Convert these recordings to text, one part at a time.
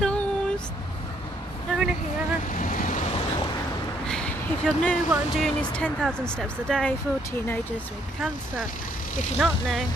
Lorna here. If you're new, what I'm doing is 10,000 steps a day for teenagers with cancer. If you're not new,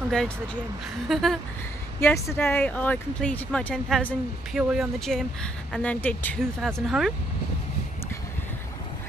I'm going to the gym. Yesterday I completed my 10,000 purely on the gym and then did 2,000 home.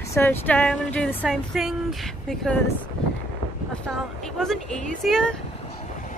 So today I'm going to do the same thing because I felt it wasn't easier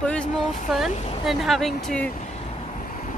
but it was more fun than having to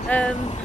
um,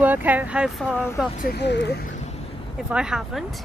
work out how far I've got to walk if I haven't.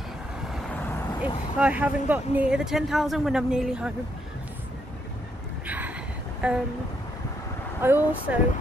If I haven't got near the 10,000 when I'm nearly home. Um, I also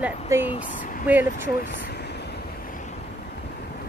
let the wheel of choice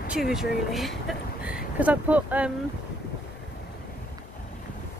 choose really because I put um,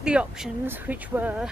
the options which were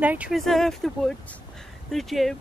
nature reserve, the woods, the gym,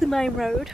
the main road.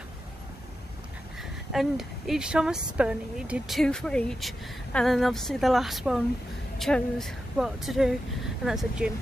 And each time I spun it did two for each. And then obviously the last one chose what to do and that's a gym.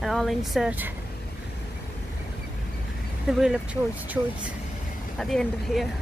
And I'll insert the wheel of choice choice at the end of here.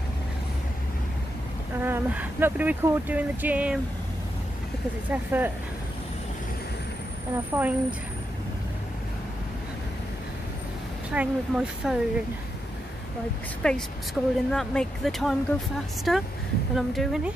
Um, not going to record doing the gym because it's effort. And I find playing with my phone like Facebook scrolling that make the time go faster when I'm doing it.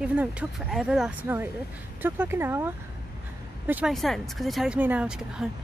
Even though it took forever last night it took like an hour which makes sense because it takes me an hour to get home.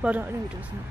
But I don't know it doesn't.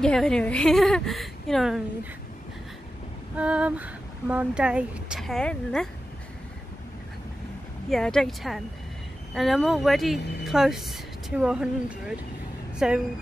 Yeah anyway you know what I mean. Um I'm on day 10 yeah day 10 and I'm already close to 100 so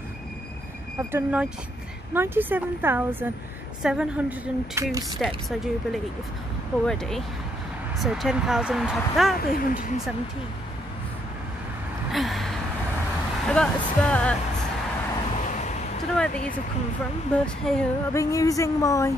I've done 90, 97,702 steps I do believe already. So 10,000 on top of that will be 117 I got skirts don't know where these have come from but here I've been using my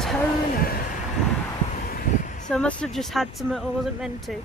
toner. So I must have just had some I wasn't meant to.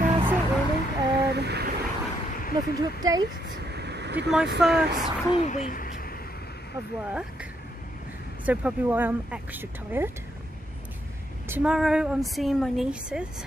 That's it really. Um, nothing to update. Did my first full week of work, so probably why I'm extra tired. Tomorrow I'm seeing my nieces,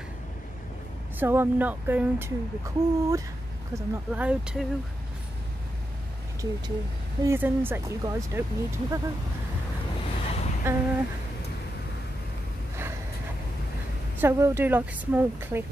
so I'm not going to record because I'm not allowed to due to reasons that you guys don't need to know. Uh, so we'll do like a small clip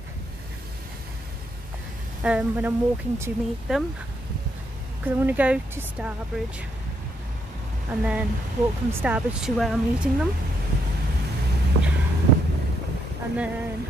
um, when I'm walking to meet them. Because I'm going to go to Stourbridge and then walk from Stourbridge to where I'm meeting them. And then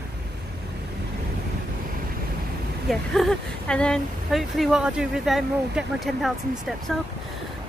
yeah and then hopefully what I'll do with them will get my 10,000 steps up.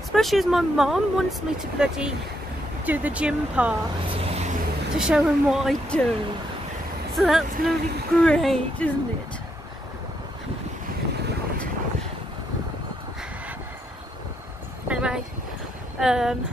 Especially as my mom wants me to bloody do the gym part to show him what I do. So that's going to be great isn't it anyway, um,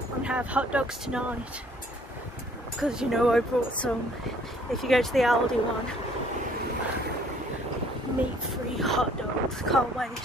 I'm gonna have hot dogs tonight because you know I brought some. If you go to the Aldi one, meat-free hot dogs. Can't wait.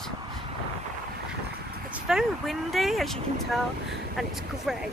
It's very windy, as you can tell, and it's grey.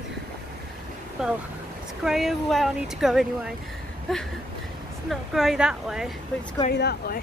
Well, it's grey over where I need to go anyway. it's not grey that way, but it's grey that way.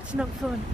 It's not fun.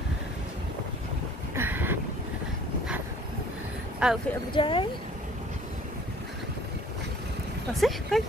Outfit of the day. That's it, bye.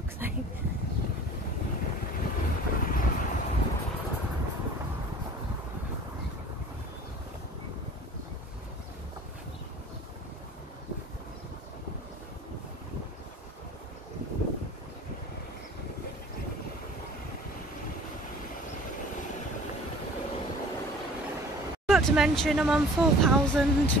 Forgot to mention I'm on 4,000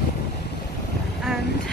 and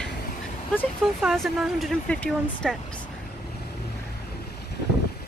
was it 4,951 steps?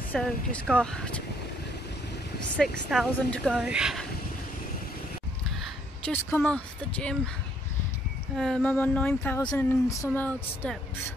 So just got 6,000 to go. Just come off the gym. Um, I'm on 9,000 and some odd steps.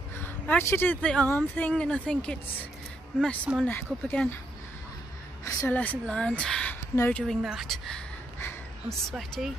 I actually did the arm thing and I think it's messed my neck up again. So lesson learned, no doing that. I'm sweaty.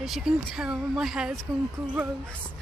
As you can tell, my hair's gone gross.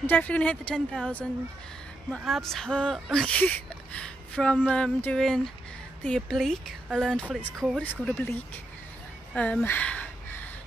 I'm definitely gonna hit the 10,000. My abs hurt from um, doing the oblique. I learned what it's called. It's called oblique. Um,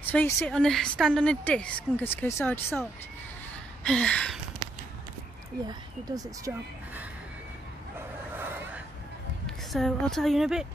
so you sit on a stand on a disc and just go side to side. yeah, it does its job. So I'll tell you in a bit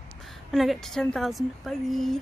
when I get to 10,000. Bye.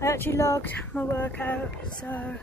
I actually logged my workout, so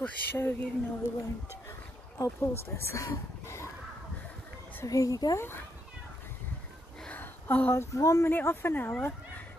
I'll show you. No, I won't. I'll pause this. so here you go. Oh, one minute off an hour.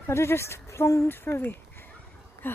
I'd have just flung through it.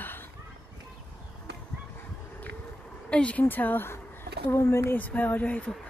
As you can tell, the woman is where I drove up.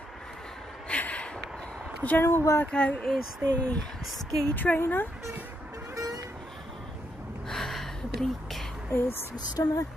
The general workout is the ski trainer oblique is the stomach.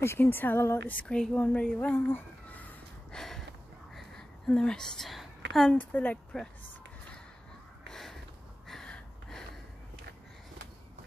As you can tell, I like the square one really well. And the rest. And the leg press.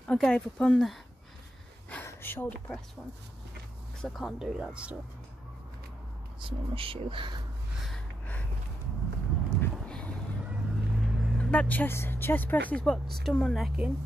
I gave up on the shoulder press one because I can't do that stuff. It's not my shoe. That chest chest press is what's done my neck in.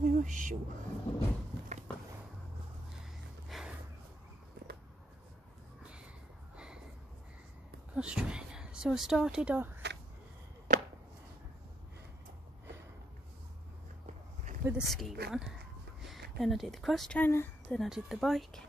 My shoe. Cross. So I started off with the ski one. Then I did the cross trainer, then I did the bike,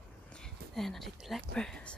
then I did the leg press,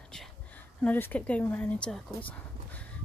and I just kept going around in circles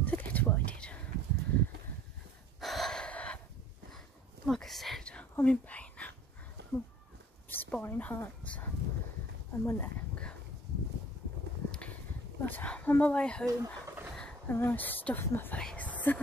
to get to what I did. Like I said, I'm in pain. My spine hurts and my neck. But I'm on my way home and I'm gonna stuff my face.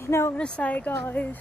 you know what I'm gonna say guys?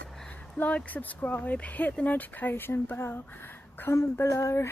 Like, subscribe, hit the notification bell, comment below,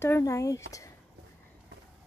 donate,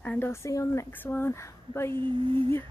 and I'll see you on the next one. Bye.